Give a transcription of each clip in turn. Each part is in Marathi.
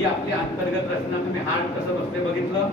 ही आपली अंतर्गत रचना तुम्ही हार्ट कसं बसते बघितलं?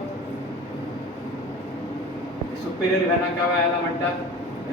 सुपेरियर व्हॅना कावा याला म्हणतात?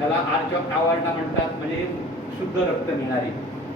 याला आर्च ऑफ आवार्डला म्हणतात म्हणजे शुद्ध रक्त मिळणारी.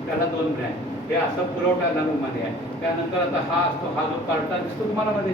त्याला दोन ब्रँड हे असं पुरवठा मध्ये आहे. त्यानंतर आता हा असतो हा जो पार्टा दिसतो तुम्हाला मध्ये.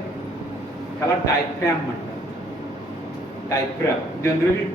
त्याला टायफ्रॅम म्हणतात. टायफ्रॅम जनरली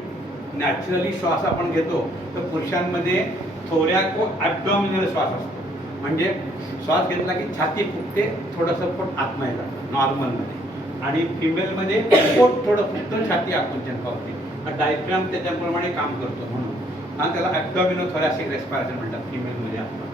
नॅचरली श्वास आपण घेतो तर पुरुषांमध्ये थोड्या को ॲबडॉमिनल श्वास असतो. म्हणजे श्वास घेतला की छाती फुगते थोडंसं पोट आतमध्ये जातं नॉर्मलमध्ये आणि फिमेलमध्ये पोट थोडं फुगतं छाती आकुंचन पावते. डायग्राम त्याच्याप्रमाणे काम करतो म्हणून. आणि त्याला ॲबडॉमिनो थोरॅसिक रेस्पायरेशन म्हणतात फिमेलमध्ये आपण.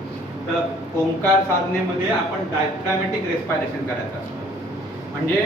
तर ओंकार साधनेमध्ये आपण डायग्रामॅटिक रेस्पायरेशन करायचं असतं. म्हणजे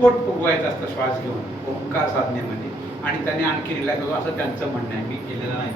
पोट फुगवायचं असतं श्वास घेऊन ओंकार साधनेमध्ये. आणि त्याने आणखी रिलॅक्स होतो असं त्यांचं म्हणणं आहे. मी केलेलं नाही.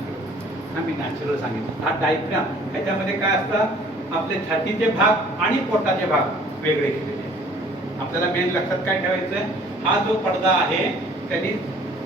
हा मी नॅचरल सांगितलं. हा डायग्राम ह्याच्यामध्ये काय असतं? आपले छातीचे भाग आणि पोटाचे भाग वेगळे केलेले आहेत. आपल्याला मेन लक्षात काय ठेवायचं आहे हा जो पडदा आहे त्यांनी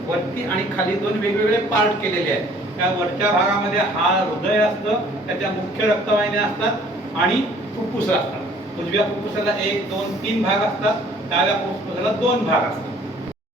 वरती आणि खाली दोन वेगवेगळे पार्ट केलेले आहेत. त्या वरच्या भागामध्ये हा हृदय असतं त्याच्या मुख्य रक्तवाहिन्या असतात आणि फुफ्फुस असतात. उजव्या फुफ्फुसाला एक दोन तीन भाग असतात. डाव्या फुफ्फुसाला दोन भाग असतात.